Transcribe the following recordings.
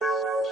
Thank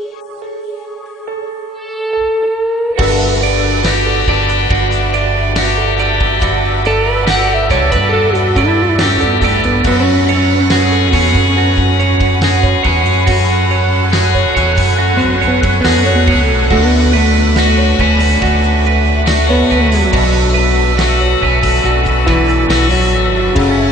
you.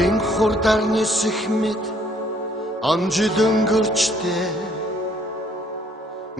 Хурдар нисэх мэд амжид өнгөрчтэй.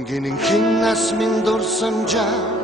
Гинхэн нас минь дурсамжаа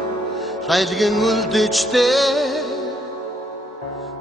хайлгэн үлдэжтэй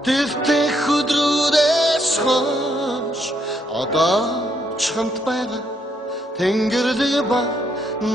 Тэвтэй хөдрүүдээс хойш одоо ч хамт байгаа Тэнгэрдэг ба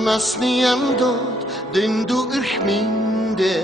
насны амдууд дэндүү их миндэ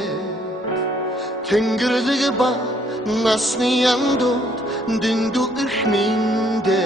Тэнгэрдэг ба насны амдууд их миндэ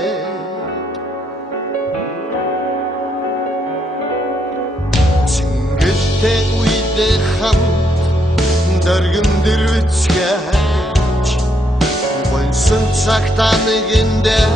Цэнгэлтэй үедээ хамт дэргэн дэрвэцгэж Гонсон цагтаа нэгэндээ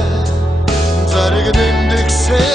заргэн дэгсээ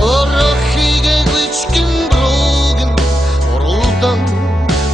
Орохигээ гүчгэн брогэн Оролдан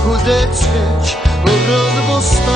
хүлээцгэж Өрөөд бустаас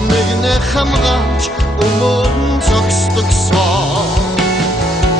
нэгнэ хамгаалж Өмөрн зогсдогсон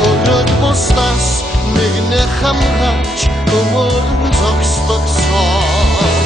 Өрөөд бустаас нэгнэ хамгаалж Өмөрн зогсдогсон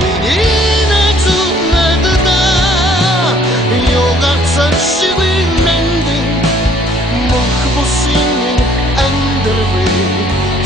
Миний найзууд нададаа Йогацсан шивэн мэндин Мөнх бусын андэрвэ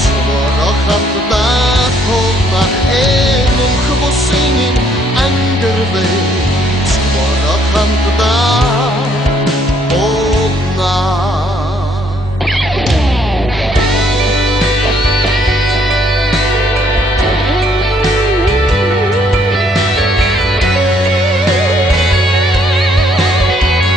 Чуворо хамтдаа тулна Э мөнх бусын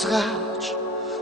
ярьцгааж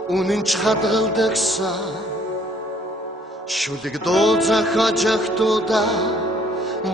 үнэн ч хадгалдагсан. Шүлэг дуу захаж ахтуда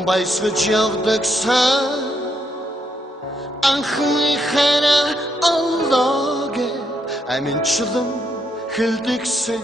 баясгаж явдагсан. Анхны хара аллоге аминчлан хэлдэгсэн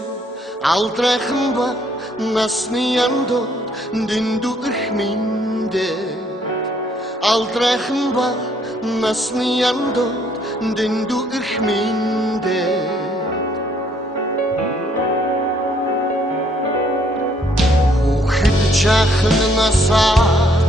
Алдрайхан ба насны андууд дэндүү их миндээд Алдрайхан ба насны андууд дэндүү их миндээд Хүүхэд чахан насаа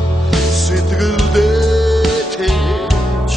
сэтгэлдээ тэж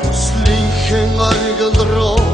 Хүслийнхэн аргал руу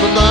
quando